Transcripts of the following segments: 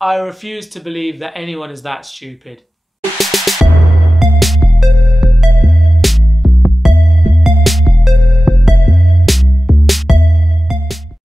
I refuse to believe that anyone is that stupid.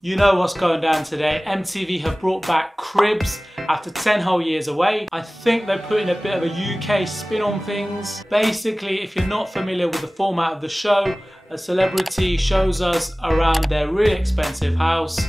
You know what's going down today. MTV have brought back Cribs after 10 whole years away. I think they're putting a bit of a UK spin on things. Basically, if you're not familiar with the format of the show, a celebrity shows us around their really expensive house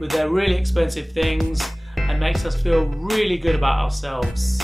with their really expensive things and makes us feel really good about ourselves.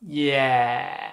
Yeah.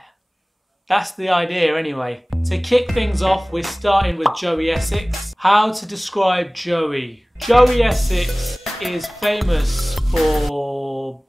That's the idea anyway. To kick things off, we're starting with Joey Essex. How to describe Joey? Joey Essex is famous for,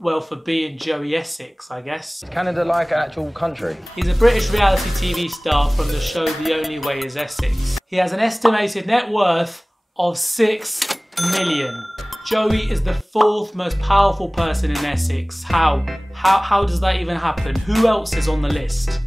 well, for being Joey Essex, I guess. Is Canada like an actual country? He's a British reality TV star from the show The Only Way is Essex. He has an estimated net worth of 6 million. Joey is the fourth most powerful person in Essex. How? How, how does that even happen? Who else is on the list?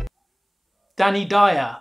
Danny Dyer.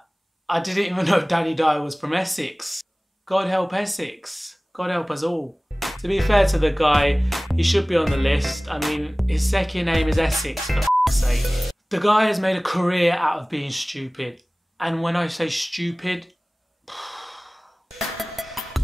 I didn't even know Danny Dyer was from Essex. God help Essex. God help us all. To be fair to the guy, he should be on the list. I mean, his second name is Essex, for sake. The guy has made a career out of being stupid. And when I say stupid,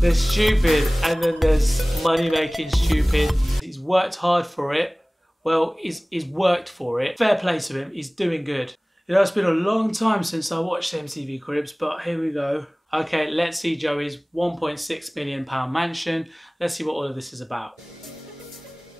there's stupid and then there's money making stupid. He's worked hard for it. Well, he's, he's worked for it. Fair play to him, he's doing good. You know, it's been a long time since I watched MTV Cribs, but here we go. Okay, let's see Joey's 1.6 million pound mansion. Let's see what all of this is about.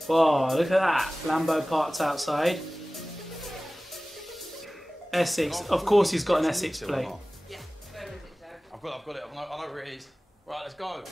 Whoa, look at that. Lambo parked outside. Essex. Of course he's got an Essex plate. Yeah, I've got it, I've got it. I know, I know where it is. Right, let's go.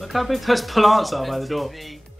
Look how big those plants are by the door.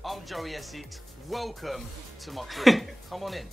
I'm Joey Essex. Welcome to my crib. Come on in.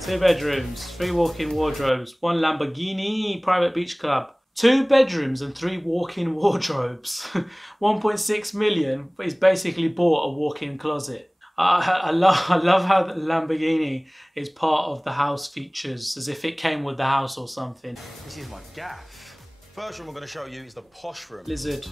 Two bedrooms, three walk-in wardrobes, one Lamborghini private beach club. Two bedrooms and three walk-in wardrobes. 1.6 million, but he's basically bought a walk-in closet. I, I, love, I love how the Lamborghini is part of the house features, as if it came with the house or something. This is my gaff. First room I'm going to show you is the posh room. Lizard.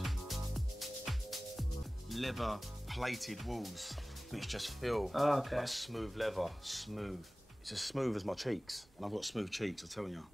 Leather plated walls, which just feel oh, okay. like smooth leather, smooth. It's as smooth as my cheeks, and I've got smooth cheeks, I'm telling you.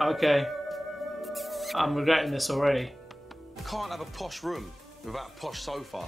okay. I'm regretting this already. You can't have a posh room without a posh sofa.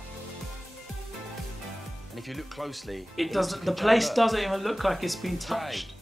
And if you look closely, it, doesn't. The place doesn't even look like it's been touched.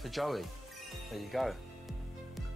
For Joey, there you go.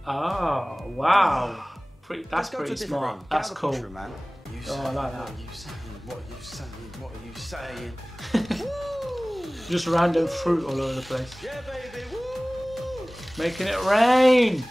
Oh wow! Pretty, that's pretty smart. That's cool. Room, man. You oh, I like that. What are you saying? What are you saying? What are you saying? Just random fruit all over the place. Yeah, baby. Woo! Making it rain.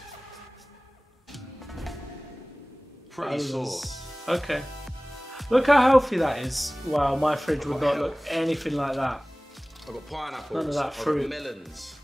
Pretty sore. Okay. Look how healthy that is. Wow, my fridge would not health. look anything like that. I've got pineapples. None of that fruit. melons.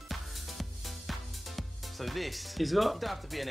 So this. He's got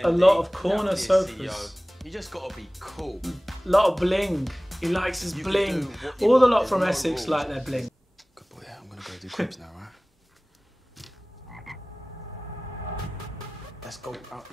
a lot of corner sofas. You just gotta be cool. A lot of bling. He likes his you bling. All the lot from Essex rules. like their bling. Good boy, yeah. I'm gonna go do cribs now, right? Let's go out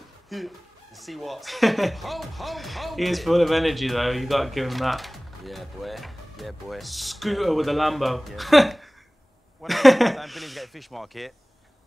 here and see what's. ho, ho, ho, he is full of energy though. You gotta give him that. Yeah, boy. Yeah, boy. Scooter with a Lambo. Yeah, when I was at Billingsgate Fish Market,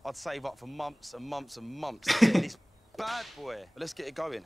I'd save up for months and months and months to get this bad boy. But let's get it going.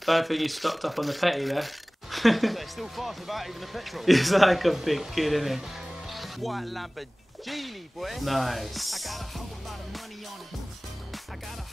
Don't think you stocked up on the petty there. still fast without even the petrol. He's like a big kid, isn't he? White Lamborghini, boy. Nice.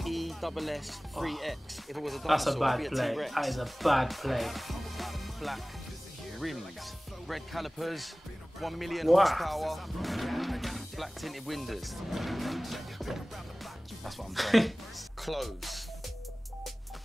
E double S 3X. If it was a That's a bad play. That is a bad play. Black rims, red calipers, one million wow. horsepower, black tinted windows. That's what I'm saying. Clothes.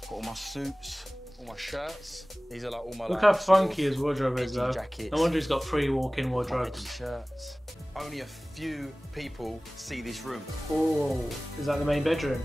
Got all my suits all my shirts. These are like all my. Look like, how funky his wardrobe is, though. Jackets, no wonder he's got three walk-in wardrobes. shirts. Only a few people see this room. Oh, is that the main bedroom?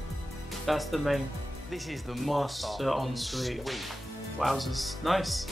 That's the main. This is the master, master ensuite. Wowzers, nice.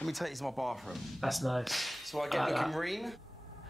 Let me take you to my bathroom. That's nice. So I get like the marine.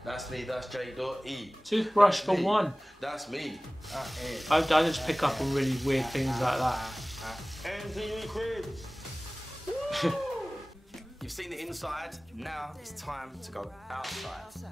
That's me, that's J dot E. Toothbrush That's for me. one. That's me. I, I just pick up on really weird things like that. MTV Cribs. You've seen the inside, now it's time to go outside.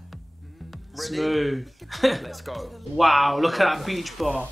Ready? Smooth. Let's go. wow, look at that beach bar.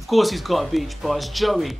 Of course he's got a beach bar. It's Joey.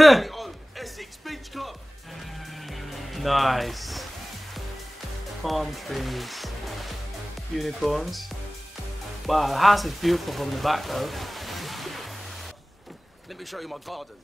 Essex Beach Club. Nice. Palm trees. Unicorns. Wow, the house is beautiful from the back though. Let me show you my garden.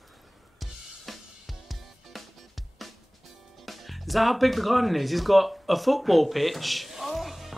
Is that how big the garden is? He's got a football pitch,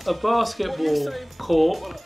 a basketball court,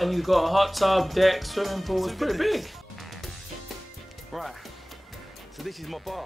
and he's got a hot tub, deck, swimming pool. It's pretty big. Right. So this is my bar.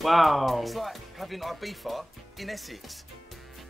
Wow. It's like having Ibiza in Essex.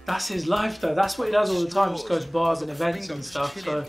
That's his life though. That's what he does all the time. Just goes bars and events and stuff. So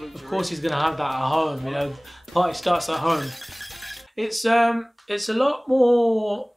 of course he's gonna have that at home. You know, party starts at home. It's um, it's a lot more.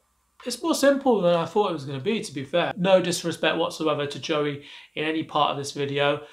It's more simple than I thought it was going to be. To be fair, no disrespect whatsoever to Joey in any part of this video.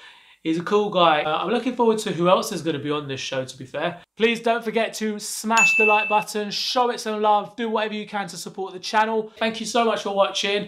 He's a cool guy. Uh, I'm looking forward to who else is going to be on this show, to be fair. Please don't forget to smash the like button, show it some love, do whatever you can to support the channel. Thank you so much for watching,